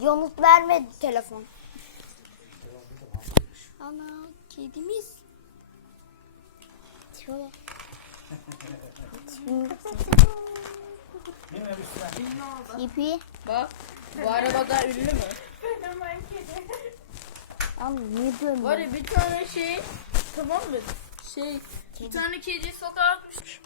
Yanıt vermedi telefon. Ana kedimiz. Şöyle. İpi. Bak bu arabada ünlü mü? Al niye dönüyor? Var ya bir tane şey tamam mı? Şey bir tane kedi sokağa atmış.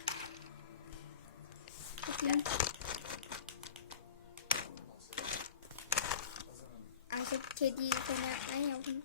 Kediyi sana yapmayı yapın.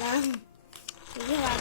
Lan. Kedi var.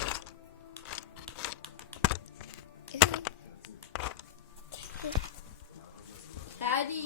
Hadi.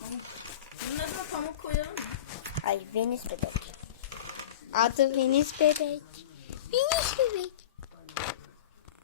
Bunun adına pamuk koyalım mı? Ay Venüs bebek. Adı Venüs bebek. Venüs bebek.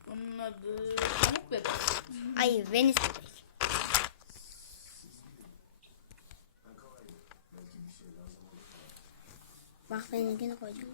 Bunun adı pamuk bebek. Ay Venüs bebek. Bak benimkini koyacağım.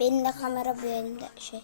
Benim de kamera bu elimde şey.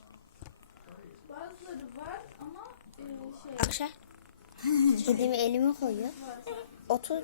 Bazıları var ama e, şey. Akşam. Kedimi elime koyuyor. Otur.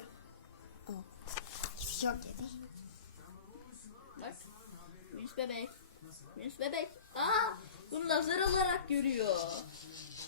Şey yok dedi. Bak. Yunus bebek. Yunus bebek. Aa, bunu lazer olarak görüyor.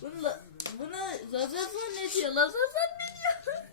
Bunu, la, bunu lazer zannediyor. Lazer zannediyor.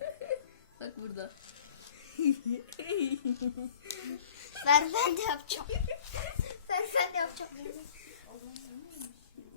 Bak burada. Ver ben de yapacağım. Ben de yapacağım.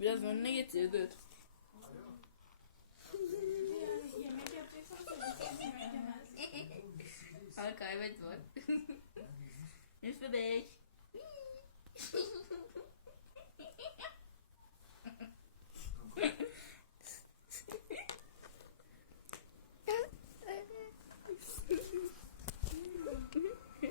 Biraz önüne getir dur. Hayır kaybetme bak. Yunus bebek.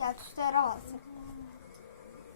da Tusterosa.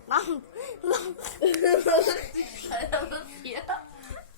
Mam, mam.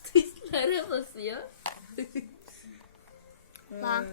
Tüslere basıyor. Mam.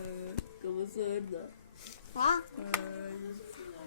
você? orada. como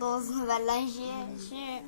Doğrusu ve lan şey, şey.